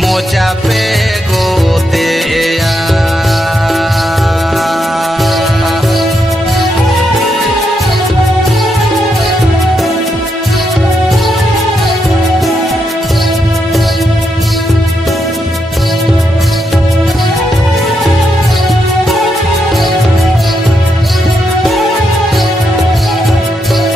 mucha pena.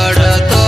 பாடதா